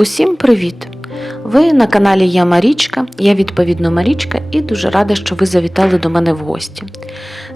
Усім привіт! Ви на каналі Я Марічка, я відповідно Марічка і дуже рада, що ви завітали до мене в гості.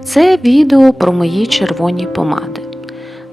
Це відео про мої червоні помади.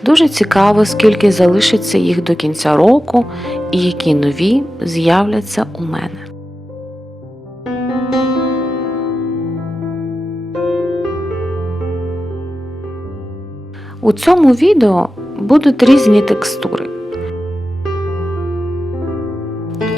Дуже цікаво, скільки залишиться їх до кінця року і які нові з'являться у мене. У цьому відео будуть різні текстури.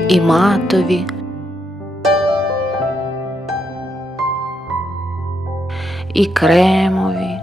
І матові, і кремові.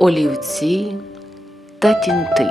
Олівці та тінти.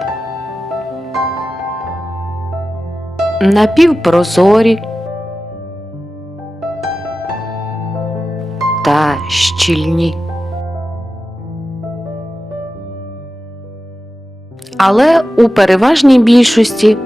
Напівпрозорі та щільні. Але у переважній більшості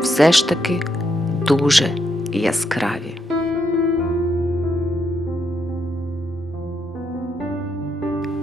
все ж таки дуже яскраві.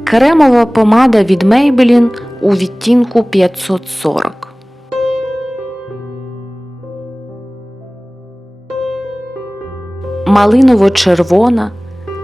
Кремова помада від Maybelline у відтінку 540. Малиново-червона,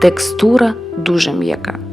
текстура дуже м'яка.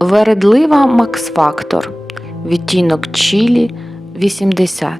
Вередлива Макс Фактор. Відтінок Чілі 80.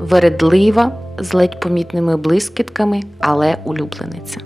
Вередлива з ледь помітними блискітками, але улюблениця.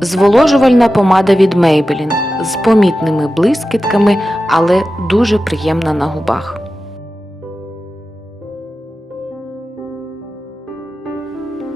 Зволожувальна помада від Maybelline з помітними блискітками, але дуже приємна на губах.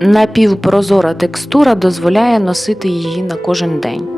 Напівпрозора текстура дозволяє носити її на кожен день.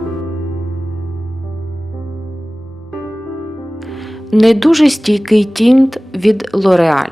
Не дуже стійкий тінт від L'Oreal.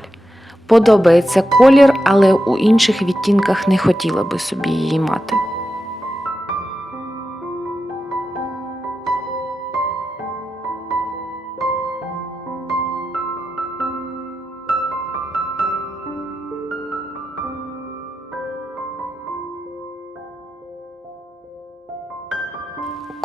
Подобається колір, але у інших відтінках не хотіла би собі її мати.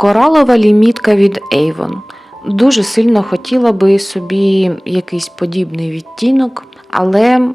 Коралова лімітка від Avon. Дуже сильно хотіла би собі якийсь подібний відтінок, але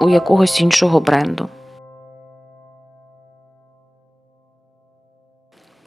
у якогось іншого бренду.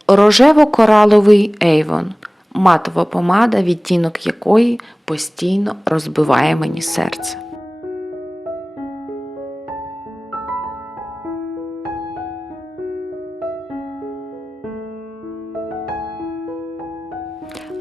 Рожево-кораловий Avon. Матова помада, відтінок якої постійно розбиває мені серце.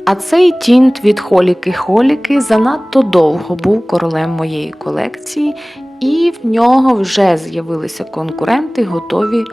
А цей тінт від Холіки-Холіки занадто довго був королем моєї колекції, і в нього вже з'явилися конкуренти, готові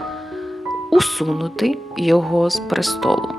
усунути його з престолу.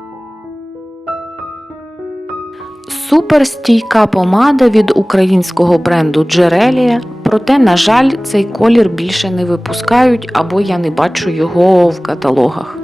Суперстійка помада від українського бренду Джерелія, проте, на жаль, цей колір більше не випускають або я не бачу його в каталогах.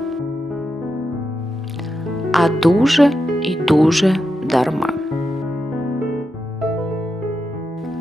А дуже і дуже дарма.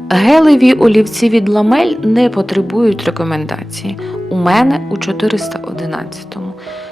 Гелеві олівці від ламель не потребують рекомендації. У мене у 411.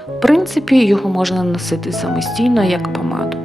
В принципі, його можна носити самостійно як помаду.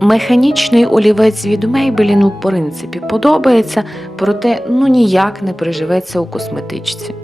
Механічний олівець від Maybelline в принципі подобається, проте ну ніяк не приживеться у косметичці.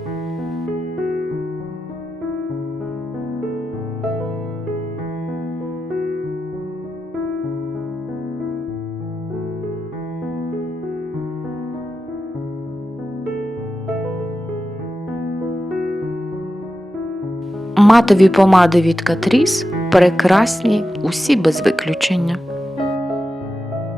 Матові помади від Катріс прекрасні усі без виключення.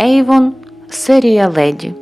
Avon серія Леді.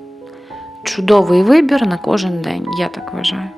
Чудовий вибір на кожен день, я так вважаю.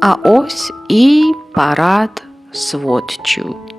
А ось і парад сводчів.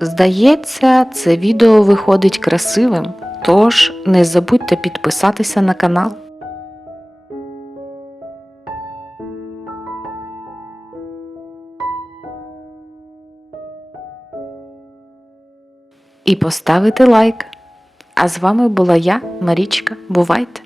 Здається, це відео виходить красивим, тож не забудьте підписатися на канал. І поставити лайк. А з вами була я, Марічка. Бувайте!